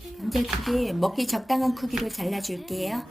두개 먹기 적당한 크기로 잘라줄게요.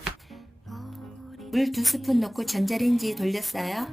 물 두 스푼 넣고 전자레인지에 돌렸어요.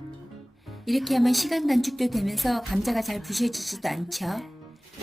이렇게 하면 시간 단축도 되면서 감자가 잘 부셔지지도 않죠.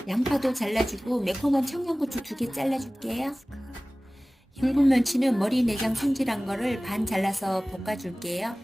양파도 잘라주고 매콤한 청양고추 두 개 잘라줄게요. 붉은 멸치는 머리 내장 손질한 거를 반 잘라서 볶아줄게요.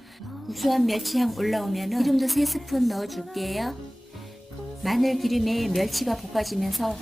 구수한 멸치향 올라오면 기름도 3스푼 넣어줄게요. 마늘 기름에 멸치가 볶아지면서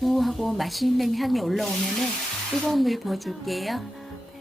구하고 맛있는 향이 올라오면 뜨거운 물 부어줄게요.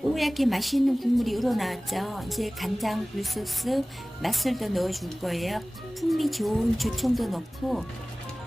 뽀얗게 맛있는 국물이 우러나왔죠. 이제 간장, 굴소스, 맛술도 넣어줄 거예요. 풍미 좋은 조청도 넣고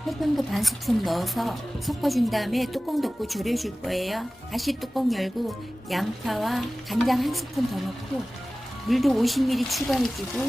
설탕도 반 스푼 넣어서 섞어준 다음에 뚜껑 덮고 졸여줄 거예요. 다시 뚜껑 열고 양파와 간장 한 스푼 더 넣고 물도 50ml 추가해주고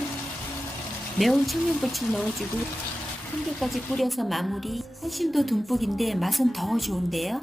매운 청양고추 넣어주고 한 개까지 뿌려서 마무리. 더 듬뿍인데 맛은 더 좋은데요.